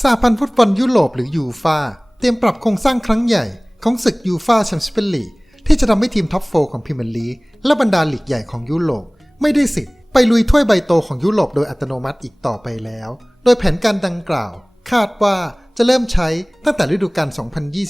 สหพันธ์ฟุตบอลยุโรปหรือยูฟาเตรียมปรับโครงสร้างครั้งใหญ่ของศึกยูฟาแชมเปี้ยนลีกที่จะทำให้ทีมท็อปโฟของพรีเมียร์ลีกและบรรดาลีกใหญ่ของยุโรปไม่ได้สิทธิ์ไปลุยถ้วยใบโตของยุโรปโดยอัตโนมัติอีกต่อไปแล้ว โดยแผนการดังกล่าว คาดว่าจะเริ่มใช้ตั้งแต่ฤดูกาล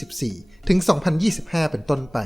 2024 ถึง 2025 เป็นต้นไป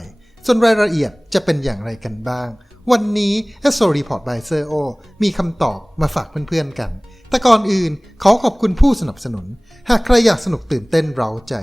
ส่วนรายละเอียดจะเป็นอย่างไรกันบ้าง วันนี้ a s t r o Report by s e r o มีคำตอบมาฝากเพื่อนๆกัน แต่ก่อนอื่นขอขอบคุณผู้สนับสนุน หากใครอยากสนุกตื่นเต้นเร้าใจ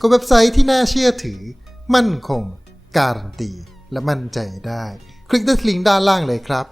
ก็เว็บไซต์ที่น่าเชื่อถือ มั่นคง การันตี และมั่นใจได้ คลิกที่ลิงก์ด้านล่างเลยครับ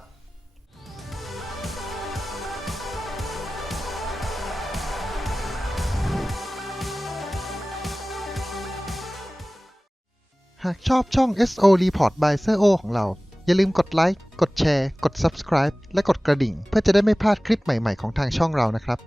หากชอบช่อง SO Report by s e o ของเรา อย่าลืมกดไลค์ กดแชร์ กด Subscribe และกดกระดิ่ง เพื่อจะได้ไม่พลาดคลิปใหม่ ๆ ของทางช่องเรานะครับ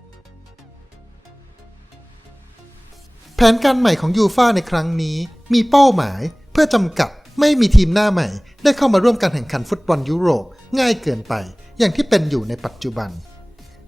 แผนการใหม่ของยูฟาในครั้งนี้ มีเป้าหมาย เพื่อจำกัดไม่มีทีมหน้าใหม่ ได้เข้ามาร่วมการแข่งขันฟุตบอลยุโรป ง่ายเกินไป อย่างที่เป็นอยู่ในปัจจุบัน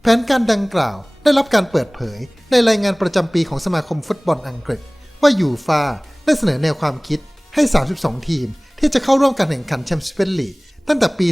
แผนการดังกล่าวได้รับการเปิดเผย ในรายงานประจำปีของสมาคมฟุตบอลอังกฤษ ว่ายูฟาได้เสนอแนวความคิดให้ 32 ทีม ที่จะเข้าร่วมการแข่งขันแชมเปี้ยนลีกตั้งแต่ปี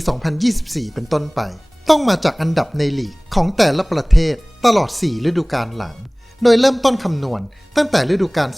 2024 เป็นต้นไป ต้องมาจากอันดับในลีกของแต่ละประเทศตลอด 4 ฤดูกาลหลัง โดยเริ่มต้นคำนวณตั้งแต่ฤดูกาล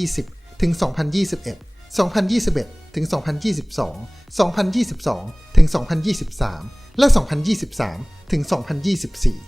2020 ถึง 2021 2021 ถึง 2022 2022 ถึง 2023 และ 2023 ถึง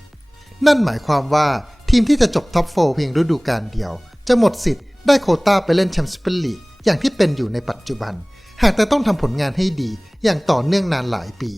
2024 นั่นหมายความว่าทีมที่จะจบท็อป4เพียงฤดูกาลเดียว จะหมดสิทธิ์ได้โคต้าไปเล่นแชมเปี้ยนลีกอย่างที่เป็นอยู่ในปัจจุบัน หากแต่ต้องทำผลงานให้ดีอย่างต่อเนื่องนานหลายปี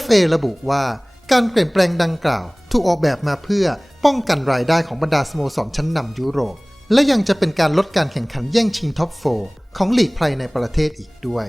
FA ระบุว่าการเปลี่ยนแปลงดังกล่าว ถูกออกแบบมาเพื่อป้องกันรายได้ของบรรดาสโมสรชั้นนำยุโรป และยังจะเป็นการลดการแข่งขันแย่งชิงท็อป 4 ของลีกภายในประเทศอีกด้วย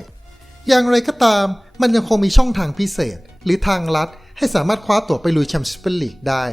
อย่างไรก็ตาม มันยังคงมีช่องทางพิเศษ หรือทางลัด ให้สามารถคว้าตั๋วไปลุยแชมเปี้ยนลีกได้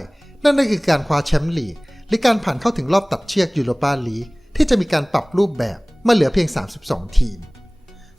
นั่นก็คือการคว้าแชมป์ลีก หรือการผ่านเข้าถึงรอบตัดเชือกยูโรปาลีกที่จะมีการปรับรูปแบบมาเหลือเพียง 32 ทีม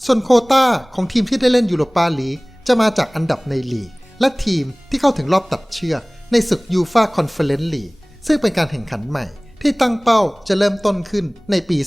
ส่วนโคต้าของทีมที่ได้เล่นยูโรปาลีกจะมาจากอันดับในลีก และทีมที่เข้าถึงรอบตัดเชือก ในศึกยูฟาคอนเฟอเรนซ์ลีกซึ่งเป็นการแข่งขันใหม่ ที่ตั้งเป้าจะเริ่มต้นขึ้นในปี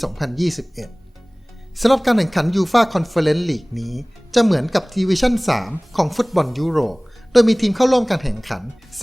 2021 สำหรับการแข่งขันยูฟาคอนเฟอเรนซ์ลีกนี้ จะเหมือนกับดิวิชั่น 3 ของฟุตบอลยุโรป โดยมีทีมเข้าร่วมการแข่งขัน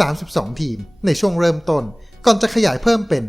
32 ทีม ในช่วงเริ่มต้น ก่อนจะขยายเพิ่มเป็น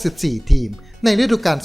64 ทีม ในฤดูกาล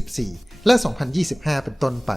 2024 และ 2025 เป็นต้นไป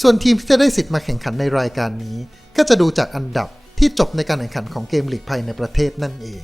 ส่วนทีมที่จะได้สิทธิ์มาแข่งขันในรายการนี้ ก็จะดูจากอันดับที่จบในการแข่งขันของเกมลีกภายในประเทศนั่นเอง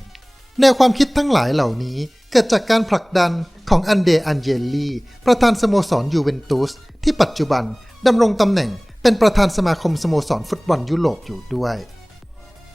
แนวความคิดทั้งหลายเหล่านี้เกิดจากการผลักดันของอันเดอันเยลลีประธานสโมสรยูเวนตุสที่ปัจจุบันดำรงตำแหน่งเป็นประธานสมาคมสโมสรฟุตบอลยุโรปอยู่ด้วย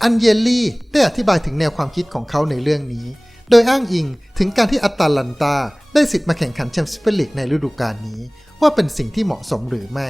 อันเยลลี่ได้อธิบายถึงแนวความคิดของเขาในเรื่องนี้ โดยอ้างอิงถึงการที่อัตาลันตาได้สิทธิ์มาแข่งขันแชมเปี้ยนส์ลีกในฤดูกาลนี้ ว่าเป็นสิ่งที่เหมาะสมหรือไม่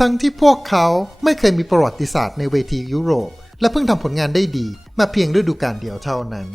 ทั้งที่พวกเขาไม่เคยมีประวัติศาสตร์ในเวทียุโรป และเพิ่งทำผลงานได้ดี มาเพียงฤดูกาลเดียวเท่านั้น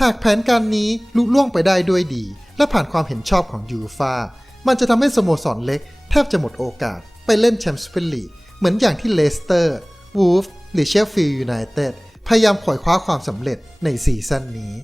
หากแผนการนี้ลุล่วงไปได้ด้วยดี และผ่านความเห็นชอบของยูฟามันจะทำให้สโมสรเล็ก แทบจะหมดโอกาสไปเล่นแชมเปี้ยนส์ลีกเหมือนอย่างที่เลสเตอร์วูฟหรือเชฟฟิลด์ยูไนเต็ดพยายามขวอยคว้าความสำเร็จในซีซั่นนี้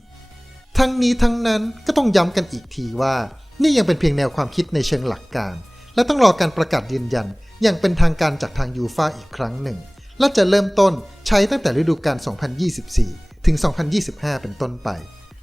ทั้งนี้ทั้งนั้นก็ต้องย้ำกันอีกทีว่า นี่ยังเป็นเพียงแนวความคิดในเชิงหลักการ และต้องรอการประกาศยืนยัน อย่างเป็นทางการจากทางยูฟาอีกครั้งหนึ่ง และจะเริ่มต้นใช้ตั้งแต่ฤดูกาล 2024 ถึง 2025 เป็นต้นไป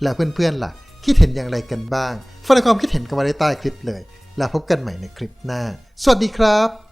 แล้วเพื่อนๆล่ะ คิดเห็นอย่างไรกันบ้างฟังความคิดเห็นกันได้ใต้คลิปเลย แล้วพบกันใหม่ในคลิปหน้า สวัสดีครับ